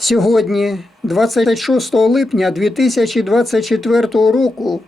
Сьогодні, 26 липня 2024 року,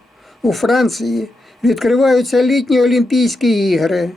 у Франції відкриваються літні Олімпійські ігри,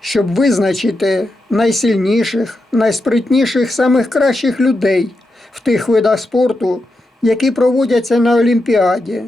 щоб визначити найсильніших, найспритніших, самих кращих людей в тих видах спорту, які проводяться на Олімпіаді.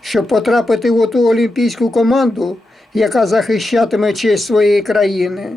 Щоб потрапити в ту олімпійську команду, яка захищатиме честь своєї країни.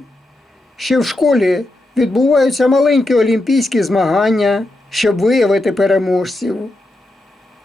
Ще в школі відбуваються маленькі олімпійські змагання, щоб виявити переможців.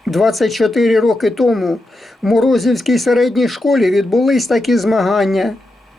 24 роки тому в Морозівській середній школі відбулись такі змагання,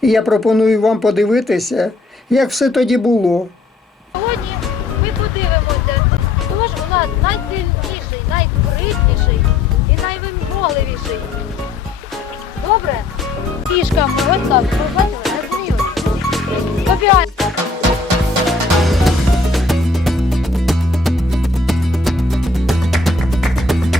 і я пропоную вам подивитися, як все тоді було. Сьогодні ми подивимося, хто ж у нас найсильніший, найспритніший і найвимогливіший. Добре? Фішками ось так, ви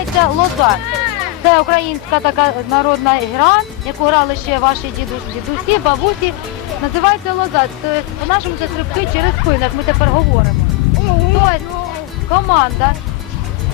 називається Лоза. Це українська така народна гра, яку грали ще ваші дідусь- дідусі, бабусі. Називається лоза. Це по-нашому це стрибки через спину, як ми тепер говоримо. Тобто команда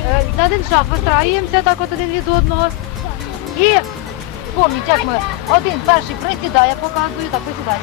е, на один шаг вистраюємося так от один від одного. І пам'ятають, як ми один перший присідає, показую, так присідає.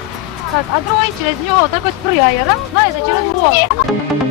Так, а другий через нього так ось сприяє. Раз, знаєте, через голову.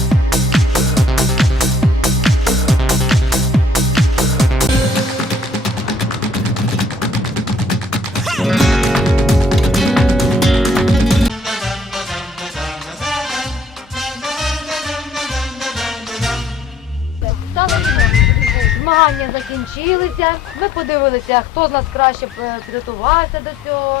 Змагання закінчилися. Ми подивилися, хто з нас краще е, підготувався до цього,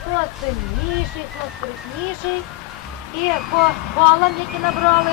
хто нас сильніший, хто з спритніший. І по балам, які набрали,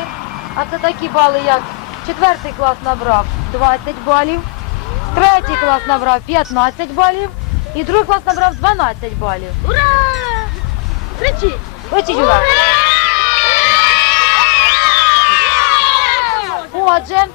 а це такі бали, як четвертий клас набрав 20 балів, третій клас набрав 15 балів і другий клас набрав 12 балів. Ура! Кричи! Кричіть ура! Отже,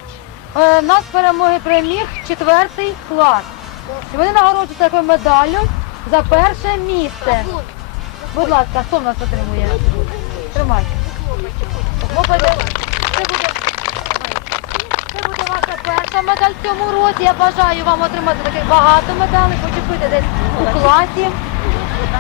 нас перемоги переміг четвертий клас. І Вони нагороджуються такою медаллю за перше місце. Будь ласка, хто в нас отримує? Тримай. Це буде, це буде ваша перша медаль в цьому році. Я бажаю вам отримати таких багато медалей, почепити десь у класі.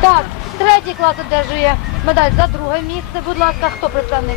Так, третій клас одержує медаль за друге місце. Будь ласка, хто представник?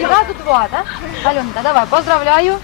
Зразу два, так? Альонка, давай, поздравляю.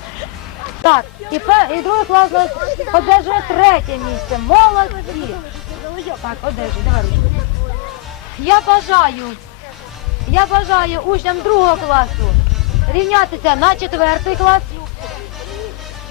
Так, і, пе- і другий клас нас одержує третє місце. Молодці. Так, одержуй, давай. Я бажаю, я бажаю учням другого класу рівнятися на четвертий клас,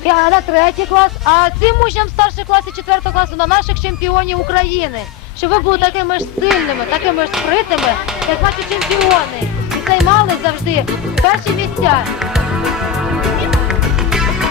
на третій клас, а цим учням старших класів четвертого класу на наших чемпіонів України. Щоб ви були такими ж сильними, такими ж спритними, як наші чемпіони, і займали завжди перші місця.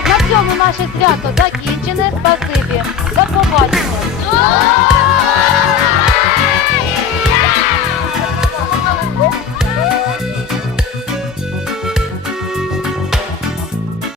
На цьому наше свято закінчене. Спасибі. До побачення.